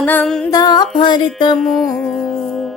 ఆనందాభరితము.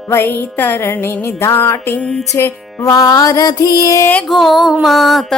వైతరణిని దాటించే వారధియే గోమాత.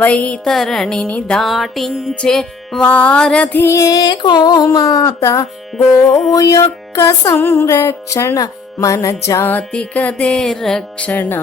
వైతరణిని దాటించే వారధియే గోమాత. గోవు యొక్క సంరక్షణ మన జాతికదే రక్షణ.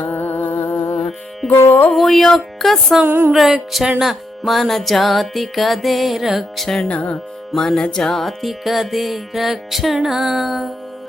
గోవు యొక్క సంరక్షణ మన జాతికదే రక్షణ. మన జాతికదే రక్షణ.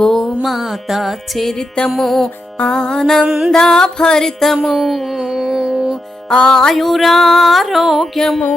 గోమాత చరితము ఆనందాభరితము ఆయురారోగ్యము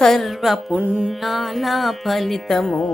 సర్వ పుణ్యాల ఫలితము.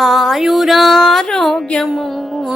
ఆయురారోగ్యము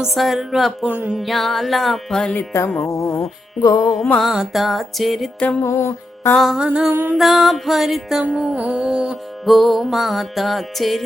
సర్వ పుణ్యాల ఫలితము గోమాత చరితము ఆనందాభరితము. గోమాత చరి